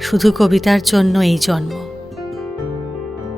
শুধু কবিতার জন্য এই জন্ম।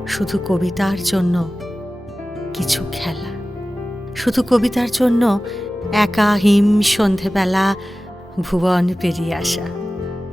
শুধু কবিতার জন্য কিছু খেলা। শুধু কবিতার জন্য একা হিম সন্ধেবেলা ভুবন পেরিয়ে আসা।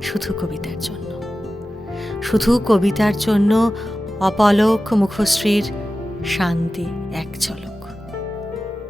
শুধু কবিতার জন্য। শুধু কবিতার জন্য অপলক মুখশ্রীর শান্তি এক ঝলক।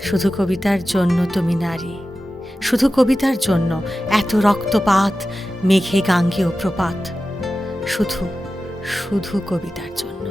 শুধু কবিতার জন্য তুমি নারী। শুধু কবিতার জন্য এত রক্তপাত, মেঘে গাঙ্গেয় প্রপাত। শুধু শুধু কবিতার জন্য।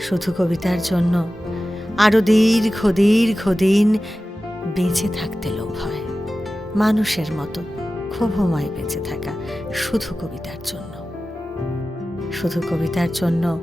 শুধু কবিতার জন্য আরও দীর্ঘ দীর্ঘ দিন বেঁচে থাকতে লোভ হয়। মানুষের মতো ক্ষোভময় বেঁচে থাকা শুধু কবিতার জন্য। শুধু কবিতার জন্য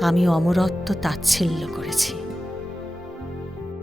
আমি অমরত্ব তাচ্ছিল্য করেছি।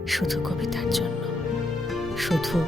শুধু কবিতার জন্য, শুধু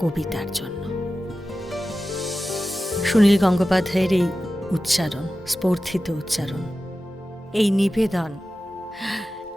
কবিতার জন্য। সুনীল গঙ্গোপাধ্যায়ের এই উচ্চারণ স্পর্ধিত উচ্চারণ, এই নিবেদন।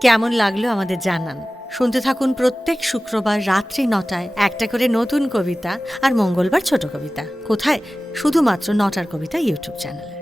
কেমন লাগল আমাদের জানান? শুনতে থাকুন প্রত্যেক শুক্রবার রাত্রি নটায় একটা করে নতুন কবিতা আর মঙ্গলবার ছোট কবিতা। কোথায়? শুধুমাত্র নটার কবিতা ইউটিউব চ্যানেলে।